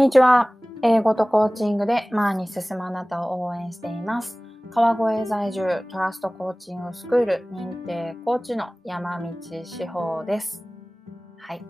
にちは。英語とコーチングで前に進むあなたを応援しています。川越在住トラストコーチングスクール認定コーチの山道志保です。はい。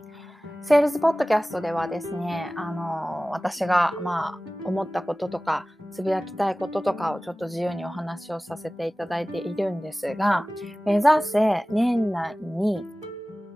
セールスポッドキャストではですね、あの私がまあ思ったこととかつぶやきたいこととかをちょっと自由にお話をさせていただいているんですが、目指せ年内に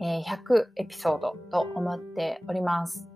100エピソードと思っております。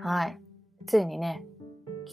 はい。ついにね、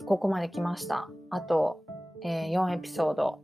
ここまで来ました。あと、えー、4エピソード。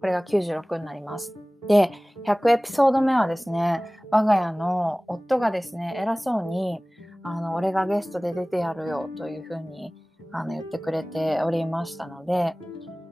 これが96になります。で、100エピソード目はですね、我が家の夫がですね、偉そうに、あの、俺がゲストで出てやるよというふうにあの言ってくれておりましたので、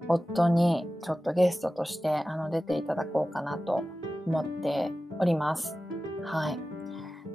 夫にちょっとゲストとしてあの出ていただこうかなと思っております。はい。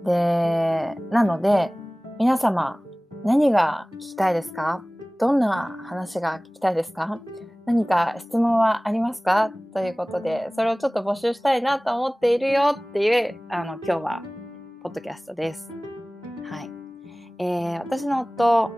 で、なので、皆様、何が聞きたいですか？どんな話が聞きたいですか？何か質問はありますか？ということで、それをちょっと募集したいなと思っているよっていう、あの、今日は、ポッドキャストです。はい。えー、私の夫、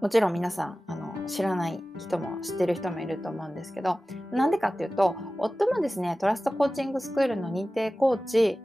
もちろん皆さん、あの、知らない人も知ってる人もいると思うんですけど、なんでかっていうと、夫もですね、トラストコーチングスクールの認定コーチ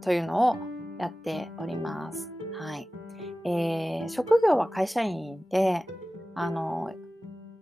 というのをやっております。はい。えー、職業は会社員であの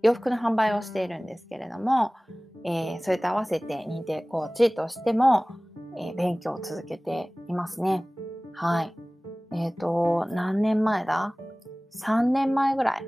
洋服の販売をしているんですけれども、えー、それと合わせて認定コーチとしても、えー、勉強を続けていますね。はい。えっ、ー、と、何年前だ ?3 年前ぐらい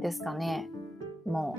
ですかね。も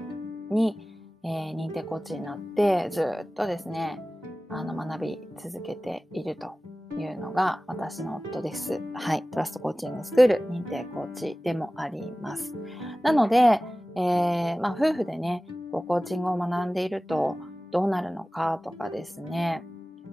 う、に、えー、認定コーチになって、ずっとですね、あの、学び続けているというのが私の夫です。はい。トラストコーチングスクール認定コーチでもあります。なので、えー、まあ、夫婦でね、こうコーチングを学んでいるとどうなるのかとかですね、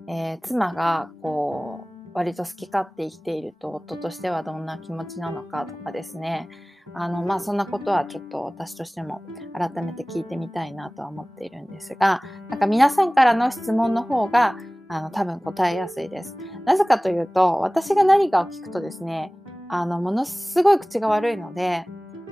えー、妻がこう割と好き勝手生きていると夫としてはどんな気持ちなのかとかですねあのまあそんなことはちょっと私としても改めて聞いてみたいなとは思っているんですがなんか皆さんからの質問の方があの多分答えやすいです。なぜかというと私が何かを聞くとですねあのものすごい口が悪いので、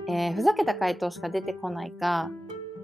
えー、ふざけた回答しか出てこないか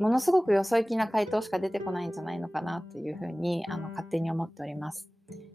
ものすごくよそ行きな回答しか出てこないんじゃないのかなというふうにあの勝手に思っております。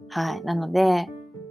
はい。なので、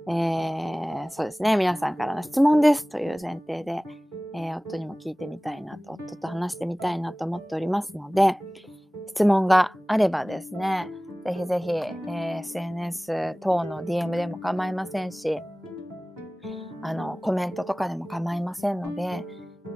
えー、そうですね。皆さんからの質問ですという前提で、えー、夫にも聞いてみたいなと、夫と話してみたいなと思っておりますので、質問があればですね、ぜひぜひ、えー、SNS 等の DM でも構いませんし、あの、コメントとかでも構いませんので、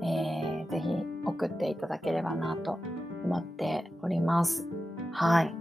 えー、ぜひ送っていただければなと思っております。はい。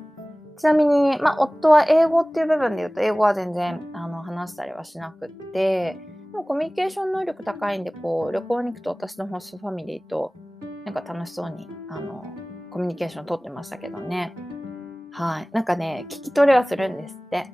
ちなみに、まあ、夫は英語っていう部分で言うと、英語は全然あの話したりはしなくって、でもコミュニケーション能力高いんで、こう、旅行に行くと私のホストファミリーと、なんか楽しそうに、あの、コミュニケーション取ってましたけどね。はい。なんかね、聞き取れはするんですって。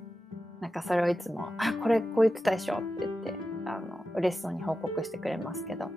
なんかそれをいつも、あ、これこう言ってたでしょって言って、あの、嬉しそうに報告してくれますけど。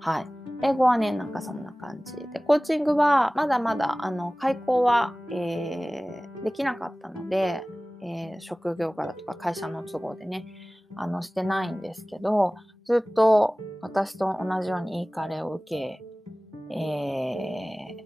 はい。英語はね、なんかそんな感じ。で、コーチングはまだまだ、あの、開講は、えー、できなかったので、えー、職業柄とか会社の都合でね、あの、してないんですけど、ずっと私と同じようにいいカレーを受け、えー、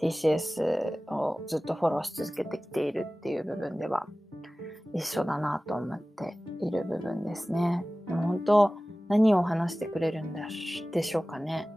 TCS をずっとフォローし続けてきているっていう部分では一緒だなと思っている部分ですね。でも本当何を話してくれるんでしょうかね。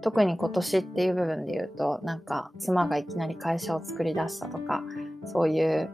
特に今年っていう部分で言うとなんか妻がいきなり会社を作り出したとかそういう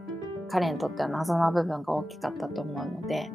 彼にとっては謎な部分が大きかったと思うので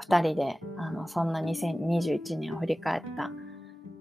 2人であのそんな2021年を振り返った、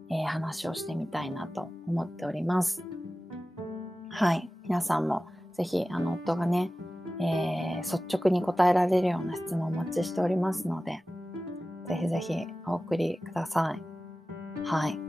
えー、話をしてみたいなと思っております。はい。皆さんもぜひ、あの、夫がね、えー、率直に答えられるような質問をお待ちしておりますので、ぜひぜひお送りください。はい。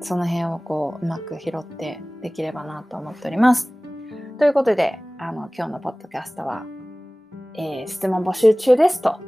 その辺をこう、うまく拾ってできればなと思っております。ということで、あの、今日のポッドキャストは、えー、質問募集中ですと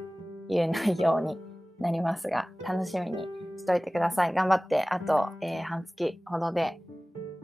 いう内容になりますが、楽しみにしといてください。頑張って、あと、えー、半月ほどで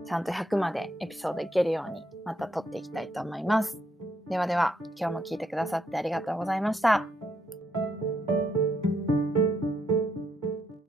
ちゃんと100までエピソードいけるようにまた撮っていきたいと思います。ではでは、今日も聞いてくださってありがとうございました。